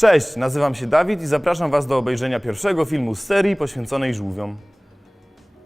Cześć, nazywam się Dawid i zapraszam Was do obejrzenia pierwszego filmu z serii poświęconej żółwiom.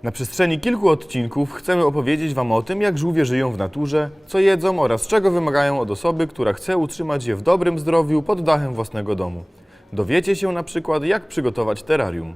Na przestrzeni kilku odcinków chcemy opowiedzieć Wam o tym, jak żółwie żyją w naturze, co jedzą oraz czego wymagają od osoby, która chce utrzymać je w dobrym zdrowiu pod dachem własnego domu. Dowiecie się na przykład, jak przygotować terrarium.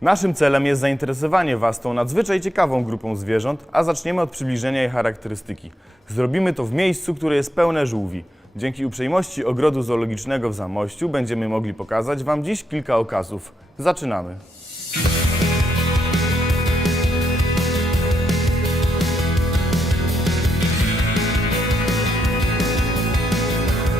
Naszym celem jest zainteresowanie Was tą nadzwyczaj ciekawą grupą zwierząt, a zaczniemy od przybliżenia jej charakterystyki. Zrobimy to w miejscu, które jest pełne żółwi. Dzięki uprzejmości ogrodu zoologicznego w Zamościu będziemy mogli pokazać Wam dziś kilka okazów. Zaczynamy.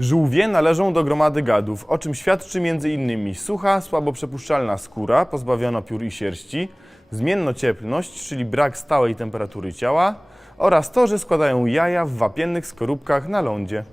Żółwie należą do gromady gadów, o czym świadczy m.in. sucha, słabo przepuszczalna skóra, pozbawiona piór i sierści, zmiennocieplność, czyli brak stałej temperatury ciała oraz to, że składają jaja w wapiennych skorupkach na lądzie.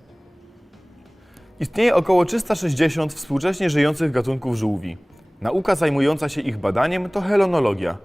Istnieje około 360 współcześnie żyjących gatunków żółwi. Nauka zajmująca się ich badaniem to helonologia,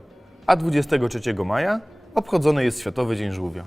a 23 maja obchodzony jest Światowy Dzień Żółwia.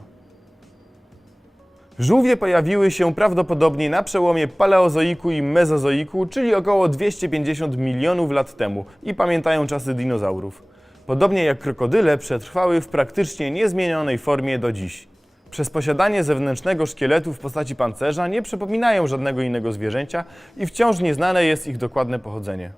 Żółwie pojawiły się prawdopodobnie na przełomie paleozoiku i mezozoiku, czyli około 250 milionów lat temu i pamiętają czasy dinozaurów. Podobnie jak krokodyle przetrwały w praktycznie niezmienionej formie do dziś. Przez posiadanie zewnętrznego szkieletu w postaci pancerza nie przypominają żadnego innego zwierzęcia i wciąż nieznane jest ich dokładne pochodzenie.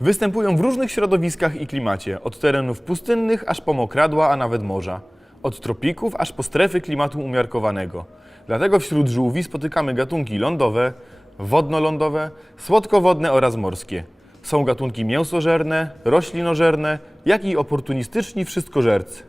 Występują w różnych środowiskach i klimacie, od terenów pustynnych aż po mokradła, a nawet morza. Od tropików aż po strefy klimatu umiarkowanego. Dlatego wśród żółwi spotykamy gatunki lądowe, wodnoloądowe, słodkowodne oraz morskie. Są gatunki mięsożerne, roślinożerne, jak i oportunistyczni wszystkożercy.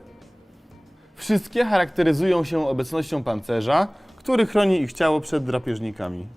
Wszystkie charakteryzują się obecnością pancerza, który chroni ich ciało przed drapieżnikami.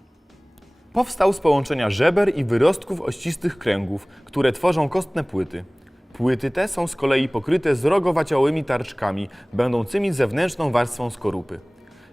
Powstał z połączenia żeber i wyrostków ościstych kręgów, które tworzą kostne płyty. Płyty te są z kolei pokryte zrogowaciałymi tarczkami, będącymi zewnętrzną warstwą skorupy.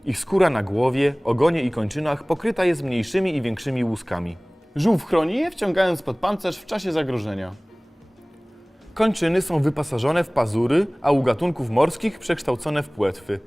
Ich skóra na głowie, ogonie i kończynach pokryta jest mniejszymi i większymi łuskami. Żółw chroni je, wciągając pod pancerz w czasie zagrożenia. Kończyny są wyposażone w pazury, a u gatunków morskich przekształcone w płetwy.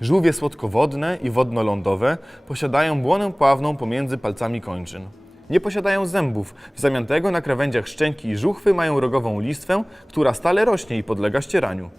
Żółwie słodkowodne i wodnoloądowe posiadają błonę pławną pomiędzy palcami kończyn. Nie posiadają zębów, w zamian tego na krawędziach szczęki i żuchwy mają rogową listwę, która stale rośnie i podlega ścieraniu.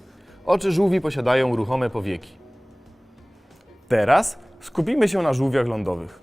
Oczy żółwi posiadają ruchome powieki. Teraz skupimy się na żółwiach lądowych.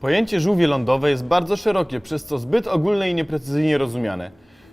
Pojęcie żółwie lądowe jest bardzo szerokie, przez co zbyt ogólne i nieprecyzyjnie rozumiane.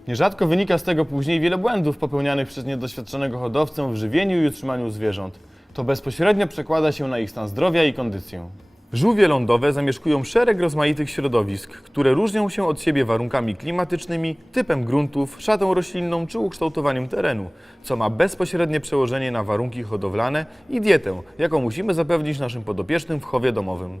Nierzadko wynika z tego później wiele błędów popełnianych przez niedoświadczonego hodowcę w żywieniu i utrzymaniu zwierząt. To bezpośrednio przekłada się na ich stan zdrowia i kondycję. Żółwie lądowe zamieszkują szereg rozmaitych środowisk, które różnią się od siebie warunkami klimatycznymi, typem gruntów, szatą roślinną czy ukształtowaniem terenu, co ma bezpośrednie przełożenie na warunki hodowlane i dietę, jaką musimy zapewnić naszym podopiecznym w chowie domowym.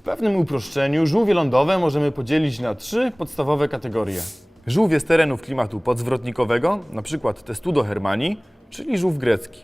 W pewnym uproszczeniu żółwie lądowe możemy podzielić na trzy podstawowe kategorie. Żółwie z terenów klimatu podzwrotnikowego, np. Testudo hermani, czyli żółw grecki.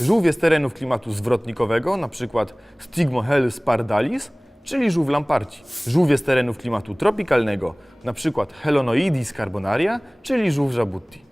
Żółwie z terenów klimatu zwrotnikowego, np. Stigmohelys pardalis, czyli żółw lamparci. Żółwie z terenów klimatu tropikalnego, np. Helonoidis carbonaria, czyli żółw żabutti.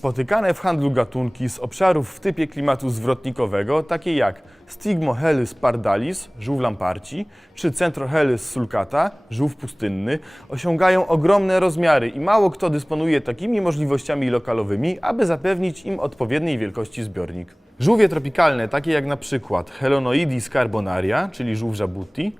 Spotykane w handlu gatunki z obszarów w typie klimatu zwrotnikowego, takie jak Stigmohelys pardalis, żółw lamparci, czy Centrohelys sulcata, żółw pustynny, osiągają ogromne rozmiary i mało kto dysponuje takimi możliwościami lokalowymi, aby zapewnić im odpowiedniej wielkości zbiornik. Żółwie tropikalne, takie jak na przykład Helonoidis carbonaria, czyli żółw żabutti,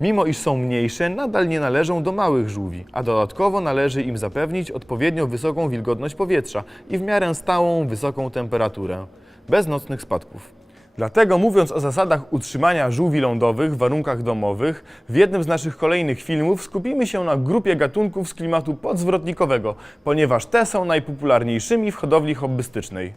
Mimo iż są mniejsze, nadal nie należą do małych żółwi, a dodatkowo należy im zapewnić odpowiednio wysoką wilgotność powietrza i w miarę stałą, wysoką temperaturę, bez nocnych spadków. Dlatego mówiąc o zasadach utrzymania żółwi lądowych w warunkach domowych, w jednym z naszych kolejnych filmów skupimy się na grupie gatunków z klimatu podzwrotnikowego, ponieważ te są najpopularniejszymi w hodowli hobbystycznej.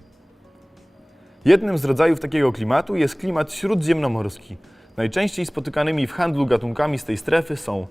Jednym z rodzajów takiego klimatu jest klimat śródziemnomorski. Najczęściej spotykanymi w handlu gatunkami z tej strefy są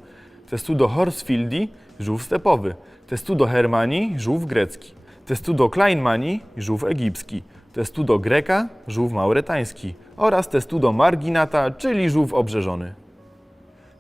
Testudo horsfieldi, żółw stepowy, Testudo hermani, żółw grecki, Testudo kleinmani, żółw egipski, Testudo greca, żółw mauretański oraz Testudo marginata, czyli żółw obrzeżony.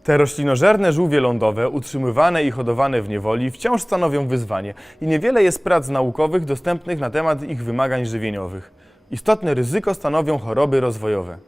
Te roślinożerne żółwie lądowe, utrzymywane i hodowane w niewoli, wciąż stanowią wyzwanie i niewiele jest prac naukowych dostępnych na temat ich wymagań żywieniowych. Istotne ryzyko stanowią choroby rozwojowe.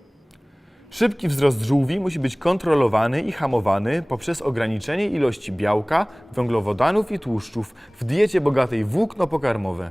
Szybki wzrost żółwi musi być kontrolowany i hamowany poprzez ograniczenie ilości białka, węglowodanów i tłuszczów w diecie bogatej włókno pokarmowe.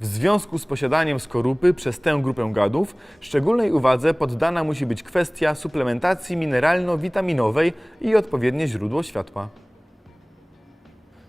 W związku z posiadaniem skorupy przez tę grupę gadów, szczególnej uwadze poddana musi być kwestia suplementacji mineralno-witaminowej i odpowiednie źródło światła.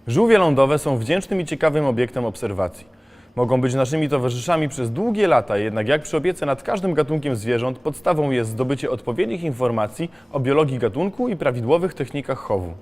Żółwie lądowe są wdzięcznym i ciekawym obiektem obserwacji. Mogą być naszymi towarzyszami przez długie lata, jednak jak przy opiece nad każdym gatunkiem zwierząt, podstawą jest zdobycie odpowiednich informacji o biologii gatunku i prawidłowych technikach chowu.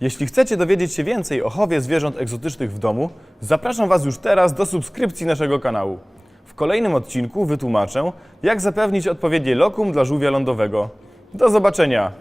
Jeśli chcecie dowiedzieć się więcej o chowie zwierząt egzotycznych w domu, zapraszam Was już teraz do subskrypcji naszego kanału. W kolejnym odcinku wytłumaczę, jak zapewnić odpowiednie lokum dla żółwia lądowego. Do zobaczenia!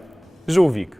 Żółwik.